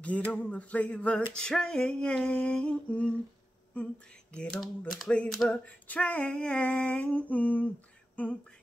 Get on the flavor train. Get on the flavor train.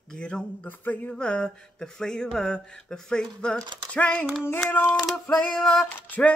Get on the flavor, the flavor, the flavor train. Get on the flavor train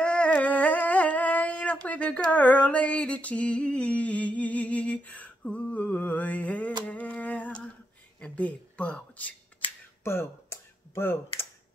with your girl, Lady T. Ooh, yeah. And Big Bo, Bo, Bo.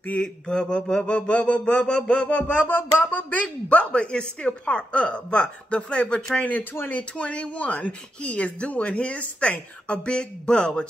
Big Bubba, Bubba, Bubba, Bubba, Bubba, Bubba, Bubba, Big Bubba is still part of uh, the Flavor Train in 2021. He is doing his thing. A Big Bubba,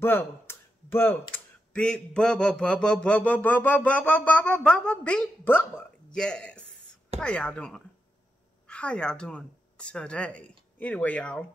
Bubba, Bubba, Big Bubba, Bubba, Bubba, Bubba, Bubba, Bubba, Bubba, Big Bubba. Yes. How y'all doing? How y'all doing today? Anyway, y'all.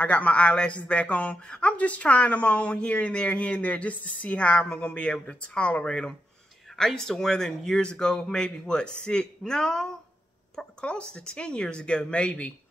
I got my eyelashes back on. I'm just trying them on here and there, here and there, just to see how I'm going to be able to tolerate them. I used to wear them years ago, maybe what, six, no, close to 10 years ago, maybe.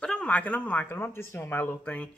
But I'm liking them, I'm liking them. I'm just doing my little thing.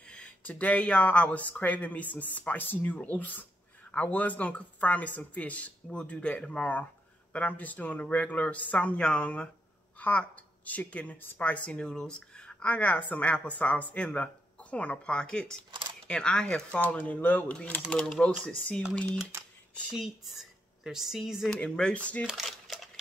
Today, y'all, I was craving me some spicy noodles. I was going to fry me some fish. We'll do that tomorrow. But I'm just doing the regular Samyang hot chicken spicy noodles. I got some applesauce in the corner pocket. And I have fallen in love with these little roasted seaweed sheets. They're seasoned and roasted.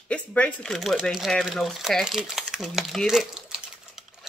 It's basically what they have in those packets when you get it.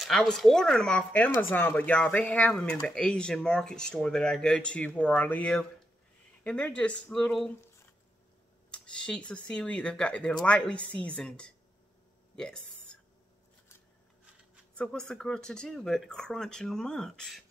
I was ordering them off Amazon, but y'all, they have them in the Asian market store that I go to where I live. And they're just little sheets of seaweed. They've got, they're lightly seasoned. Yes. So what's the girl to do but crunch and munch?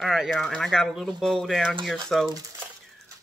All right, y'all. And I got a little bowl down here. So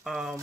um,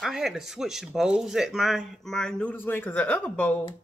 I had to switch the bowls at my, my noodles went because the other bowl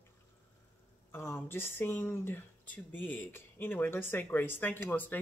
um, just seemed too big. Anyway, let's say grace. Thank you, most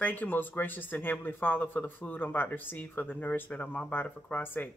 Thank you, most gracious and heavenly Father, for the food I'm about to receive, for the nourishment of my body, for Christ's sake.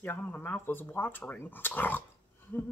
Y'all, my mouth was watering. All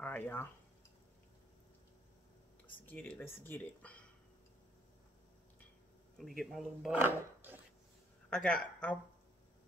right, y'all get it. Let's get it. Let me get my little bowl. I got I,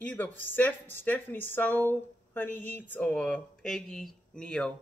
either Steph, Stephanie Soo, Honey Eats, or Peggy Neo.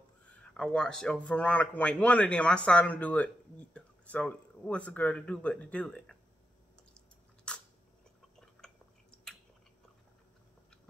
I watched, or Veronica Wayne. One of them, I saw them do it. So what's a girl to do but to do it?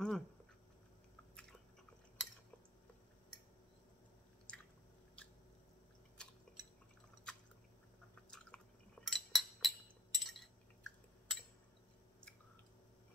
Mmm.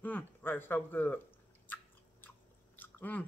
Mmm, that's so good. Mmm.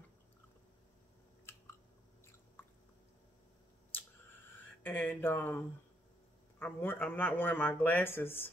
And um, I'm I'm not wearing my glasses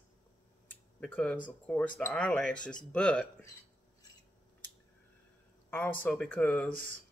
because, of course, the eyelashes, but also because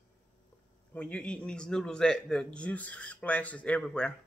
when you're eating these noodles, that the juice splashes everywhere.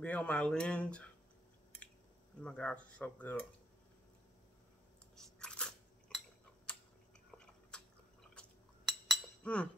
Be on my lens. Oh my gosh, it's so good. Mmm.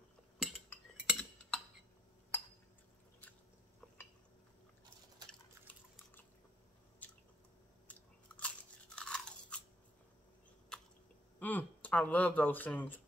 Mmm, I love those things.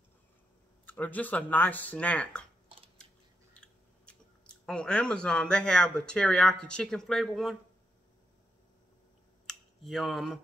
They're just a nice snack on Amazon, they have the teriyaki chicken flavor one. Yum.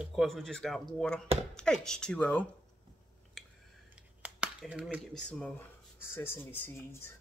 Of course, we just got water, H2O. And let me get me some more sesame seeds.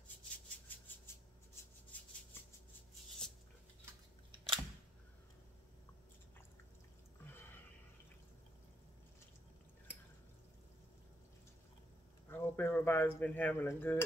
Hope everybody's been having a good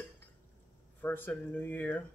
first of the new year.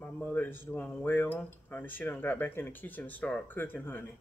My mother is doing well. Honey, she done got back in the kitchen and started cooking, honey.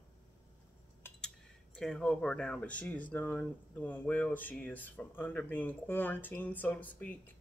Can't hold her down, but she is done doing well. She is from under being quarantined, so to speak.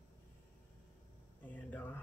And, uh,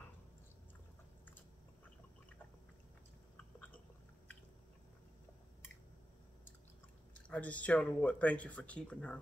I just tell her what, thank you for keeping her.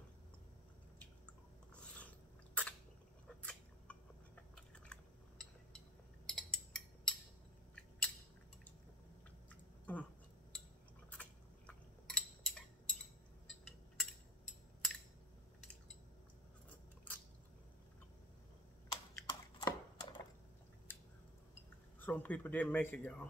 Some people didn't make it, y'all.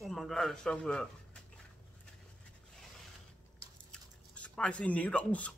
Oh my God, it's so good. Spicy noodles.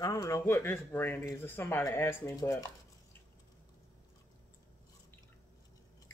I don't know what this brand is. If somebody asked me, but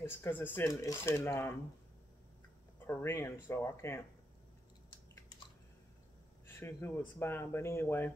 it's because it's in it's in um, Korean, so I can't see who it's buying. But anyway,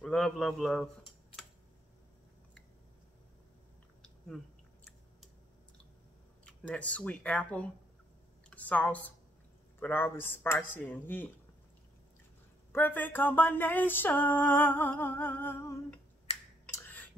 love, love, love. Mm. That sweet apple sauce with all this spicy and heat. Perfect combination.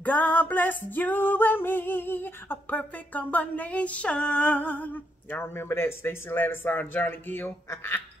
God bless you and me. A perfect combination. Y'all remember that Stacy Lattisaw song, Johnny Gill?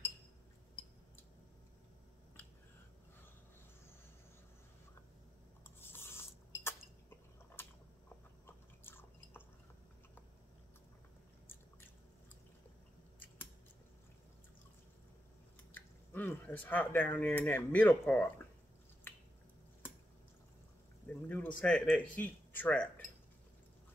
Mmm, it's hot down there in that middle part. The noodles had that heat trapped.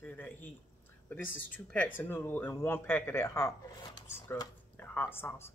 Feel that heat. But this is two packs of noodle and one pack of that hot stuff, that hot sauce.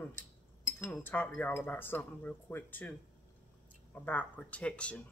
I'm going to talk to y'all about something real quick too. About protection.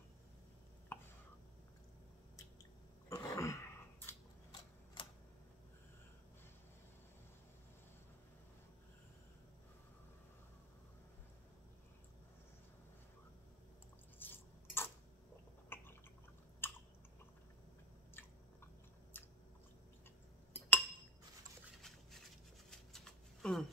mm.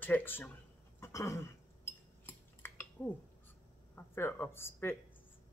Protection. Ooh, I felt a spit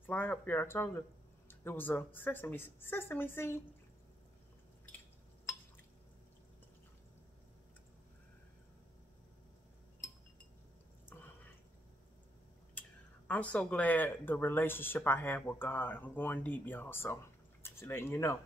fly up here. I told you it was a sesame sesame seed. I'm so glad the relationship I have with God. I'm going deep, y'all. So, just letting you know.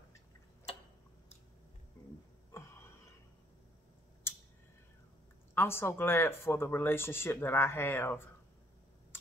I'm so glad for the relationship that I have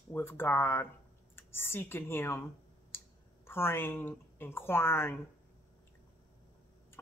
with God, seeking Him, praying, inquiring,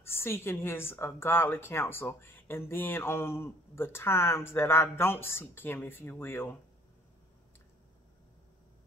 seeking His uh, godly counsel. And then on the times that I don't seek Him, if you will.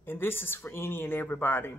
And this is for any and everybody.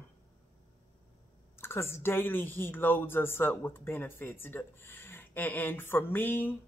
Because daily He loads us up with benefits. And, and for me,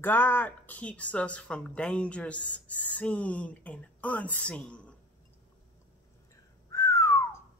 God keeps us from dangers seen and unseen.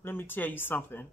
Let me tell you something.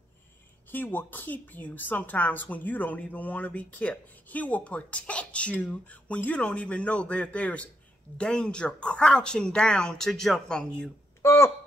He will keep you sometimes when you don't even want to be kept. He will protect you when you don't even know that there's danger crouching down to jump on you. Oh.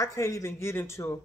I can't even get into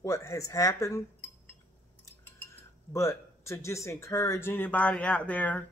what has happened, but to just encourage anybody out there,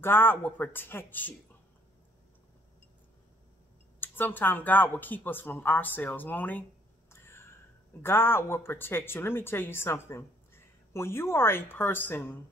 God will protect you. Sometimes God will keep us from ourselves, won't he? God will protect you. Let me tell you something. When you are a person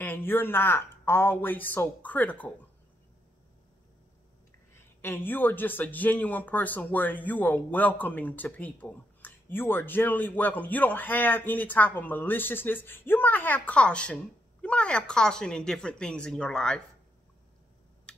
and you're not always so critical, and you are just a genuine person where you are welcoming to people. You are generally welcome. You don't have any type of maliciousness. You might have caution. You might have caution in different things in your life.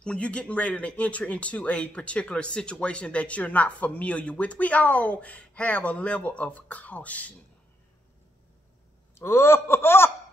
When you're getting ready to enter into a particular situation that you're not familiar with, we all have a level of caution. Oh,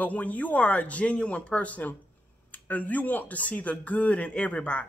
But when you are a genuine person and you want to see the good in everybody,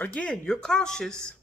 again, you're cautious,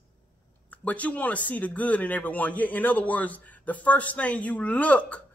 but you want to see the good in everyone. You, in other words, the first thing you look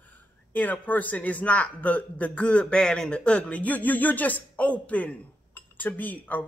in a person is not the, the good, bad, and the ugly. You, you, you're just open to be a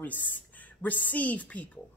receive people.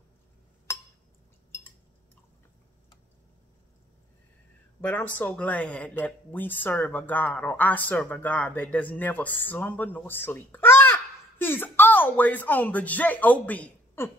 But I'm so glad that we serve a God, or I serve a God that does never slumber nor sleep. Ah! He's always on the J-O-B. Mm.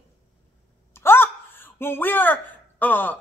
Ah! When we're uh,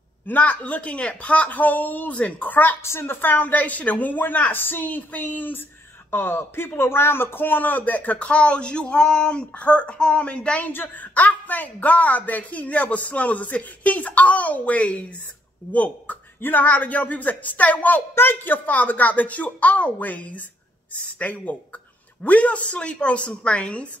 not looking at potholes and cracks in the foundation, and when we're not seeing things, uh, people around the corner that could cause you harm, hurt, harm, and danger, I thank God that he never slumbers or sleeps. He's always woke. You know how the young people say, stay woke. Thank you, Father God, that you always stay woke. We'll sleep on some things.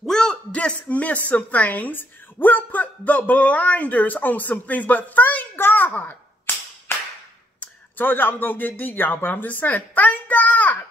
We'll dismiss some things. We'll put the blinders on some things. But thank God. I told y'all I was going to get deep, y'all, but I'm just saying, thank God.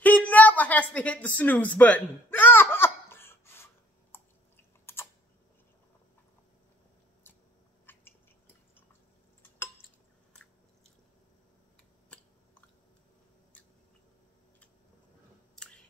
He never has to hit the snooze button.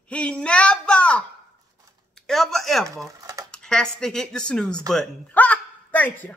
He never, ever, ever has to hit the snooze button. Ha! Thank you.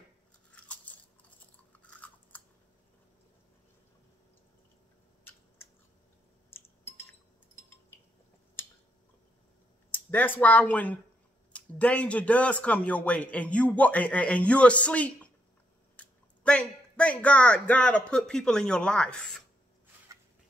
That's why when danger does come your way and you and, and you're asleep, thank thank God God will put people in your life.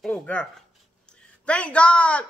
Oh God. Thank God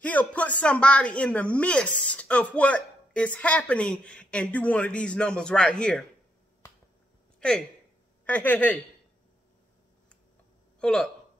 he'll put somebody in the midst of what is happening and do one of these numbers right here. Hey, hey, hey, hey. Hold up.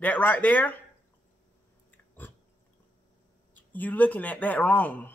That right there, you looking at that wrong.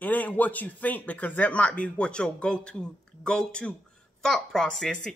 It ain't what you think because that might be what your go-to go-to thought process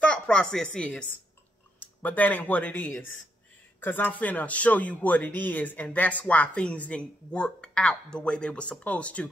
thought process is. But that ain't what it is. Because I'm finna show you what it is. And that's why things didn't work out the way they were supposed to.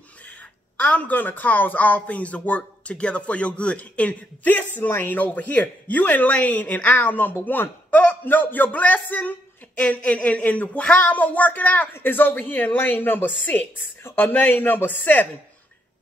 I'm going to cause all things to work together for your good. In this lane over here, you in lane in aisle number one. Up, nope, your blessing and, and, and, and how I'm going to work it out is over here in lane number six or lane number seven.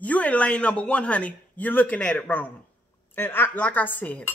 You in lane number one, honey. You're looking at it wrong. And I, like I said,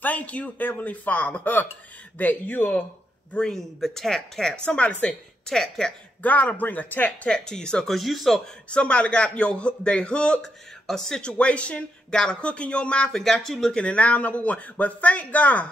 thank you, Heavenly Father, that you're bring the tap tap. Somebody say tap tap. God will bring a tap tap to you. So, cause you so somebody got your they hook a situation, got a hook in your mouth, and got you looking at now number one. But thank God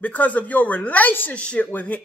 because of your relationship with Him.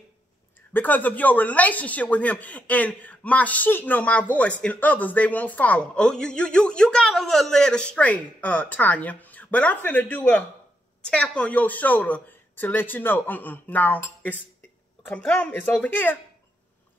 Because of your relationship with him, and my sheep know my voice, and others they won't follow. Oh, you you you you got a little led astray, uh, Tonya. But I'm finna do a tap on your shoulder to let you know, uh-uh, now it's, come, come, it's over here.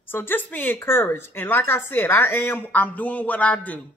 So just be encouraged. And like I said, I am, I'm doing what I do.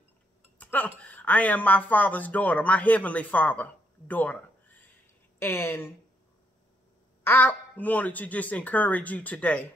I am my father's daughter, my heavenly father daughter. And I wanted to just encourage you today.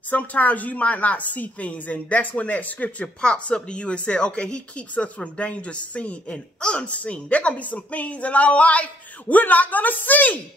Sometimes you might not see things, and that's when that scripture pops up to you and says, okay, he keeps us from danger seen and unseen. There going to be some things in our life we're not going to see.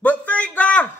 But thank God.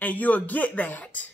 And you'll get that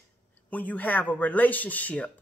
when you have a relationship.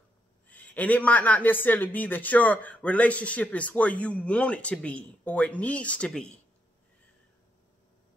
And it might not necessarily be that your relationship is where you want it to be or it needs to be.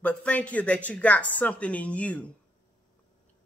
But thank you that you got something in you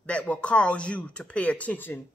that will cause you to pay attention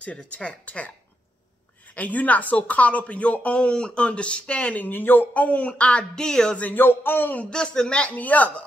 to the tap tap. And you're not so caught up in your own understanding and your own ideas and your own this and that and the other.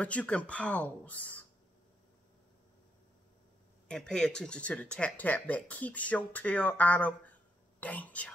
But you can pause and pay attention to the tap tap that keeps your tail out of danger.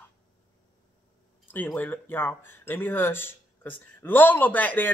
Anyway, y'all, let me hush. Because Lola back there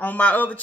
on my other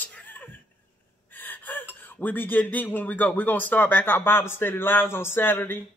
we be getting deep when we go. We're going to start back our Bible study lives on Saturday.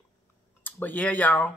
But yeah, y'all.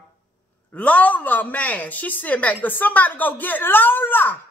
Lola, man, she's sitting back. Somebody go get Lola.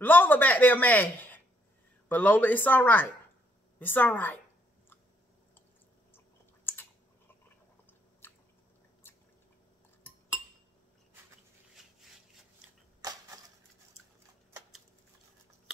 Lola back there, man. But Lola, it's all right. It's all right.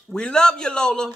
We love you, Lola.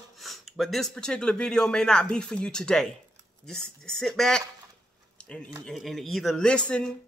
But this particular video may not be for you today. Just, just sit back and, and, and, either listen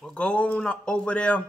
or go on over there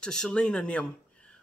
to Shalina and them.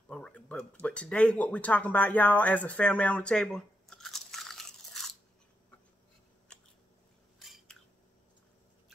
But, but, but today, what we're talking about, y'all, as a family on the table,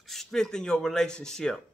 strengthen your relationship.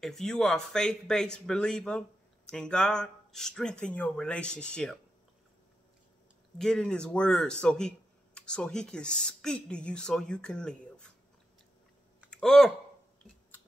If you are a faith-based believer in God, strengthen your relationship. Get in his word so he so he can speak to you so you can live. Oh,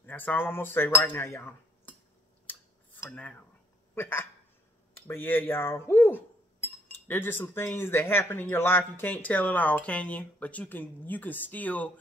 that's all I'm going to say right now, y'all. For now. but yeah, y'all. Whoo. There's just some things that happen in your life. You can't tell it all, can you? But you can you can still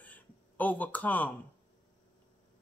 overcome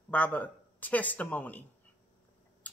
by the testimony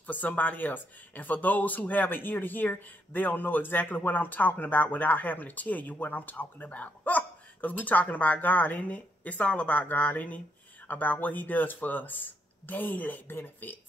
for somebody else. And for those who have an ear to hear, they'll know exactly what I'm talking about without having to tell you what I'm talking about. Because we're talking about God, isn't it? It's all about God, isn't it? About what he does for us. Daily benefits.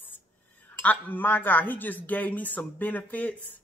I, my God, he just gave me some benefits.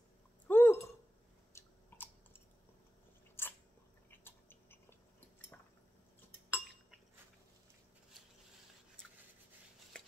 Whew.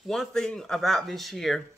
One thing about this year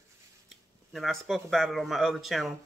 and I spoke about it on my other channel.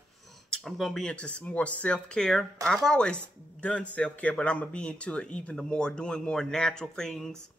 I'm going to be into some more self-care. I've always done self-care, but I'm going to be into it even the more, doing more natural things.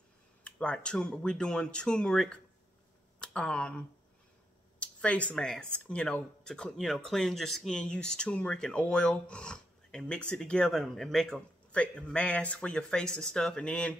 Like, we're doing turmeric um, face mask, you know, to, you know, cleanse your skin. Use turmeric and oil and mix it together and, and make a, a mask for your face and stuff. And then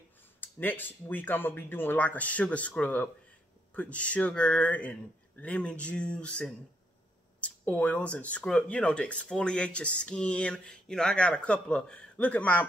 next week, I'm going to be doing like a sugar scrub, putting sugar and lemon juice and oils and scrub, you know, to exfoliate your skin. You know, I got a couple of, look at my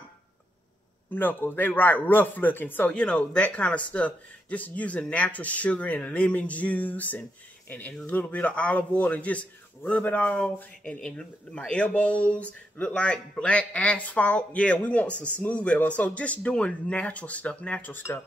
knuckles. They right rough looking. So, you know, that kind of stuff. Just using natural sugar and lemon juice and, and, and a little bit of olive oil and just rub it all. And, and my elbows look like black asphalt. Yeah, we want some smooth elbows. So just doing natural stuff, natural stuff.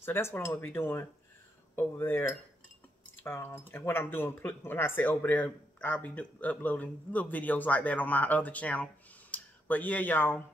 So that's what I'm to be doing over there um, and what I'm doing, when I say over there, I'll be uploading little videos like that on my other channel. But yeah, y'all,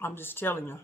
I'm just telling you.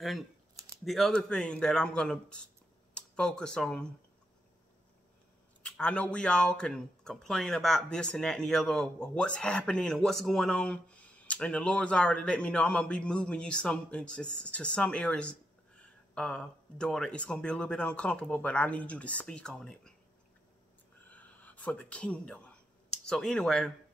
And the other thing that I'm going to focus on I know we all can complain about this and that and the other, or what's happening and what's going on. And the Lord's already let me know I'm gonna be moving you some into to some areas, uh, daughter. It's gonna be a little bit uncomfortable, but I need you to speak on it for the kingdom. So anyway,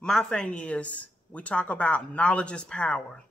my thing is we talk about knowledge is power.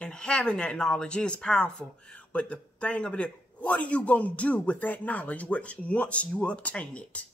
And having that knowledge is powerful. But the thing of it is, what are you going to do with that knowledge once you obtain it?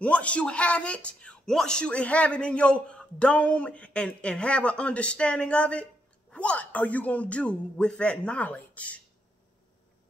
Once you have it, once you have it in your dome and, and have an understanding of it, what are you going to do with that knowledge?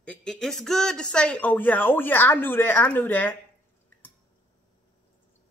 It, it, it's good to say, oh yeah, oh yeah, I knew that, I knew that.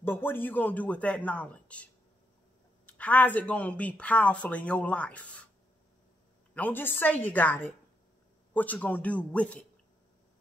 But what are you going to do with that knowledge? How is it going to be powerful in your life? Don't just say you got it. What you going to do with it?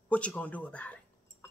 What you going to do about it?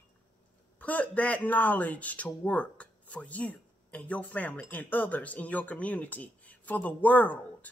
Put that knowledge to work for you and your family and others in your community, for the world.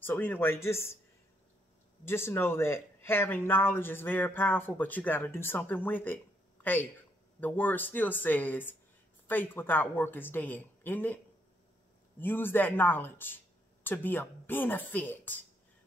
So anyway, just just know that having knowledge is very powerful, but you got to do something with it. Hey, the word still says faith without work is dead, isn't it? Use that knowledge to be a benefit.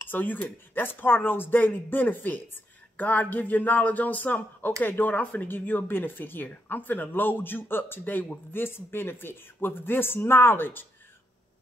So you can, that's part of those daily benefits. God give you knowledge on something. Okay, daughter, I'm finna give you a benefit here. I'm finna load you up today with this benefit, with this knowledge.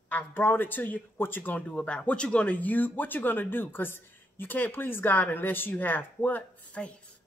I've brought it to you. What you gonna do about it? What you gonna use? What you gonna do? Because you can't please God unless you have what? Faith.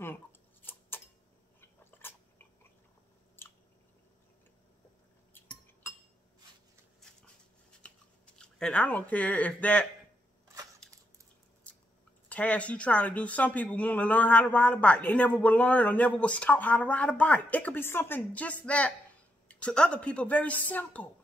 Mm. And I don't care if that task you trying to do, some people want to learn how to ride a bike. They never will learn or never was taught how to ride a bike. It could be something just that to other people very simple.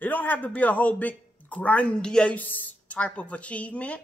It don't have to be a whole big grandiose type of achievement.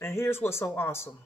And here's what's so awesome.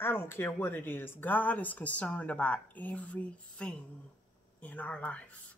I don't care what it is. God is concerned about everything in our life.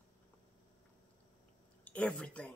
Everything.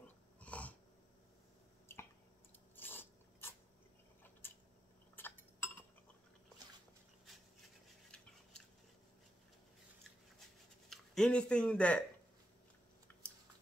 Anything that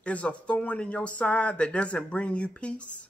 is a thorn in your side that doesn't bring you peace,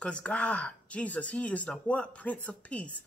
because God, Jesus, he is the what? Prince of Peace.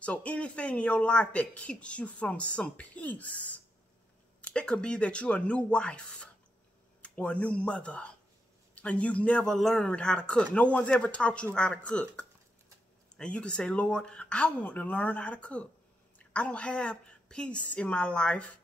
So anything in your life that keeps you from some peace, it could be that you're a new wife or a new mother and you've never learned how to cook. No one's ever taught you how to cook. And you can say, Lord, I want to learn how to cook. I don't have peace in my life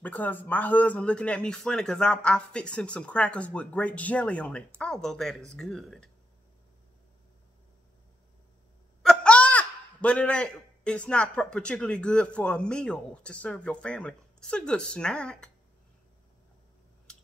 because my husband looking at me funny because I, I fixed him some crackers with great jelly on it, although that is good. But it ain't, it's not particularly good for a meal to serve your family. It's a good snack.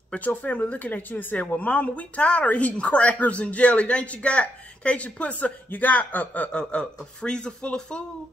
But your family looking at you and saying, well, mama, we tired of eating crackers and jelly. Ain't you got, can't you put some, you got a, a, a, a freezer full of food.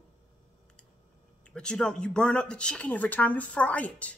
But you don't, you burn up the chicken every time you fry it.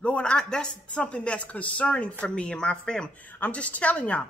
Lord, I, that's something that's concerning for me and my family. I'm just telling y'all.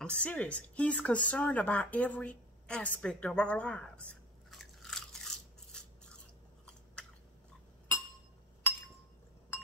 I'm serious. He's concerned about every aspect of our lives.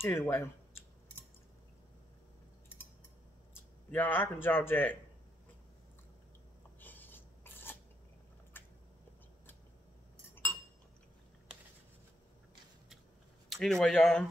Anyway. Y'all, I can jaw jack. Anyway, y'all.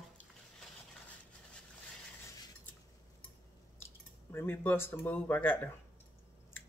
Let me bust the move. I got the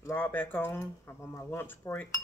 log back on. I'm on my lunch break.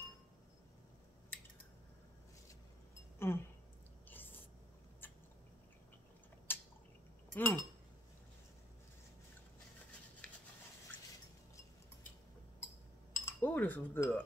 Mmm. Mmm. Ooh, this was good.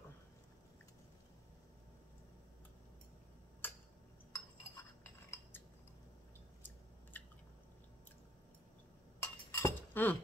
Mmm.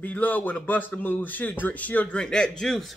B-Love with a buster move. She'll drink, she'll drink that juice.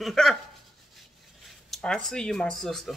I see you, my sister.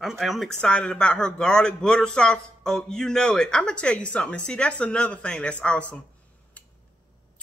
I'm, I'm excited about her garlic butter sauce. Oh, you know it. I'm going to tell you something. See, that's another thing that's awesome.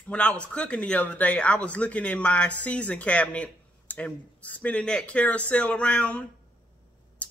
When I was cooking the other day, I was looking in my season cabinet and spinning that carousel around.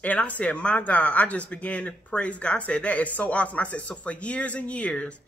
And I said, my God, I just began to praise God. I said, that is so awesome. I said, so for years and years,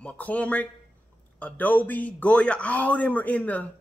McCormick, Adobo, Goya, all them are in the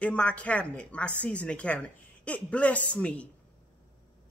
in my cabinet, my seasoning cabinet. It blessed me.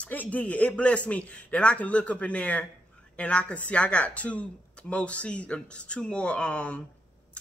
It did. It blessed me that I can look up in there and I can see I got two more season, two more um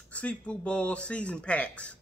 seafood bowl season packs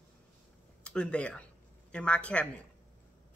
in there in my cabinet.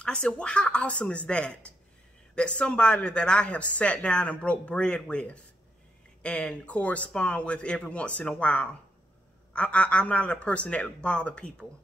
I said, well, how awesome is that? That somebody that I have sat down and broke bread with and correspond with every once in a while. I, I, I'm not a person that bother people.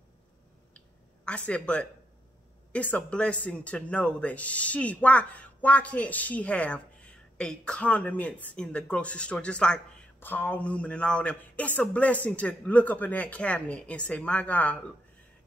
I said, but it's a blessing to know that she, why, why can't she have a condiments in the grocery store, just like Paul Newman and all them. It's a blessing to look up in that cabinet and say, my God,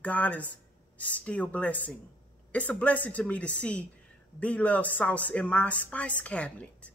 God is still blessing. It's a blessing to me to see B-Love sauce in my spice cabinet.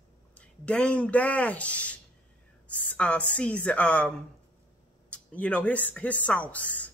Dame Dash uh, sees, um, you know, his, his sauce.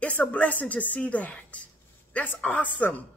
It's a blessing to see that. That's awesome.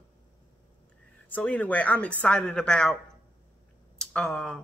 So anyway, I'm excited about uh,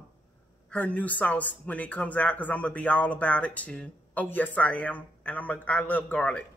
her new sauce when it comes out because I'm going to be all about it too. Oh, yes, I am. And I'm a, I love garlic.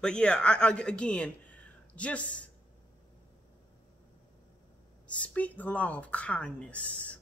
But yeah, I, I, again, just speak the law of kindness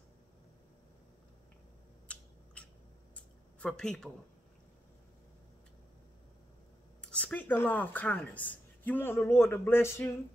for people. Speak the law of kindness. You want the Lord to bless you?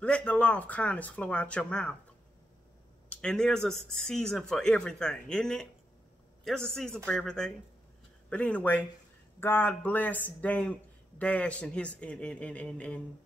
Let the law of kindness flow out your mouth. And there's a season for everything, isn't it? There's a season for everything. But anyway, God bless Dame Dash and his in in in in in,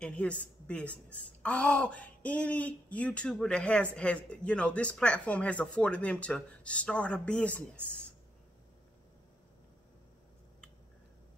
in his business. Oh, any YouTuber that has has you know this platform has afforded them to start a business,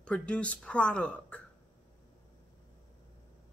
produce product,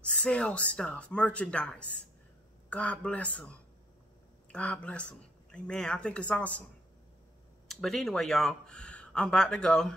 sell stuff, merchandise. God bless them. God bless them. Amen. I think it's awesome. But anyway, y'all, I'm about to go.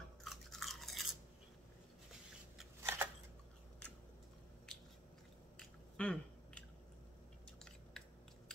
Mmm.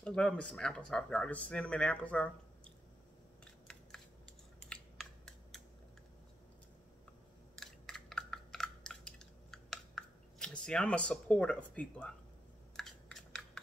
I love me some applesauce, y'all. Just cinnamon applesauce. See, I'm a supporter of people.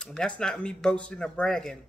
And that's not me boasting or bragging.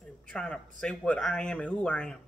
I'm trying to say what I am and who I am.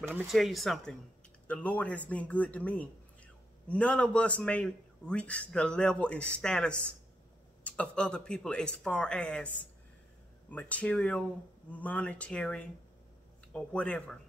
But let me tell you something. The Lord has been good to me. None of us may reach the level and status of other people as far as material, monetary, or whatever.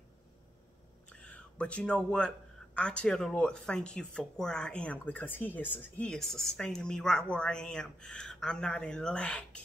But you know what? I tell the Lord, thank you for where I am because he is, he is sustaining me right where I am. I'm not in lack.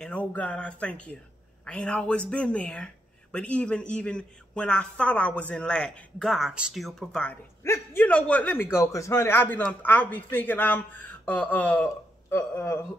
And oh God, I thank you. I ain't always been there. But even even when I thought I was in lack, God still provided. You know what? Let me go, cause honey, I'll be I'll be thinking I'm uh uh uh, uh,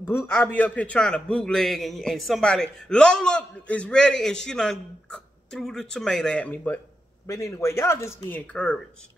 boot, I'll be up here trying to bootleg and, and somebody, Lola is ready and she done threw the tomato at me. But, but anyway, y'all just be encouraged.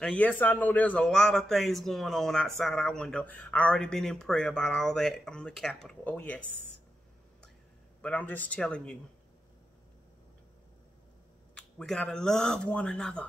And yes, I know there's a lot of things going on outside our window. I already been in prayer about all that on the Capitol. Oh, yes. But I'm just telling you, we got to love one another.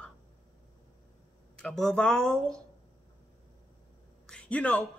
Above all, you know,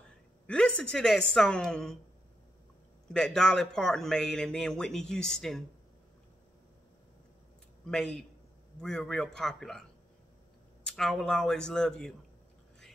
listen to that song that Dolly Parton made and then Whitney Houston made real, real popular. I will always love you.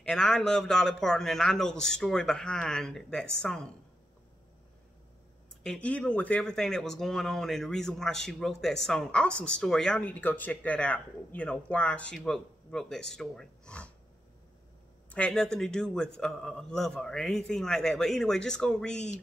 And I love Dolly Parton and I know the story behind that song. And even with everything that was going on and the reason why she wrote that song, awesome story. Y'all need to go check that out. You know, why she wrote wrote that story had nothing to do with a lover or anything like that. But anyway, just go read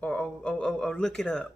or, or, or, or look it up.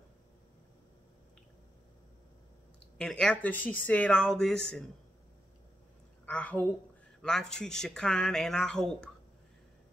And after she said all this, and I hope life treats you kind, and I hope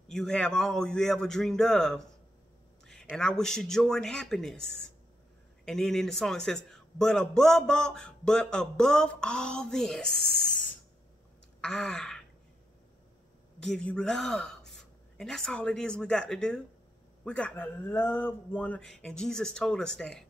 you have all you ever dreamed of. And I wish you joy and happiness. And then in the song it says, But above all, but above all this, I give you love. And that's all it is we got to do. We got to love one. And Jesus told us that.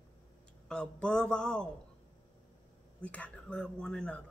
Above all, we got to love one another.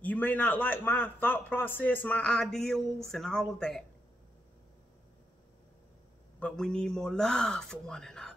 You may not like my thought process, my ideals, and all of that. But we need more love for one another.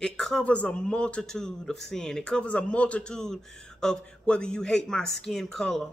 It covers a multitude of sin. It covers a multitude of whether you hate my skin color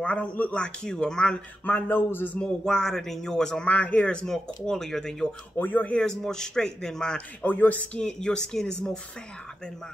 or I don't look like you, or my, my nose is more wider than yours, or my hair is more coilier than yours, or your hair is more straight than mine, or your skin, your skin is more fair than mine.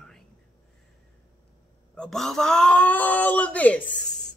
Above all of this,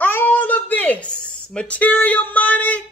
all of this, material money,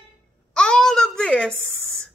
all of this,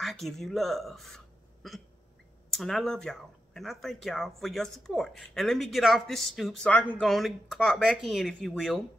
I give you love. and I love y'all. And I thank y'all for your support. And let me get off this stoop so I can go on and clock back in, if you will.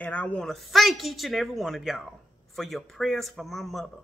And I want to thank each and every one of y'all for your prayers for my mother.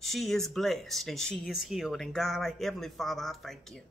She is blessed and she is healed. And God, our Heavenly Father, I thank you.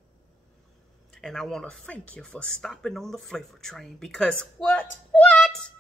And I want to thank you for stopping on the flavor train because what? What?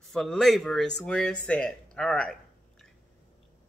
Flavor is where it's at. All right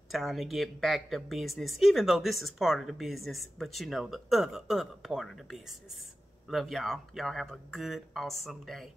time to get back to business, even though this is part of the business, but you know, the other, other part of the business. Love y'all. Y'all have a good, awesome day.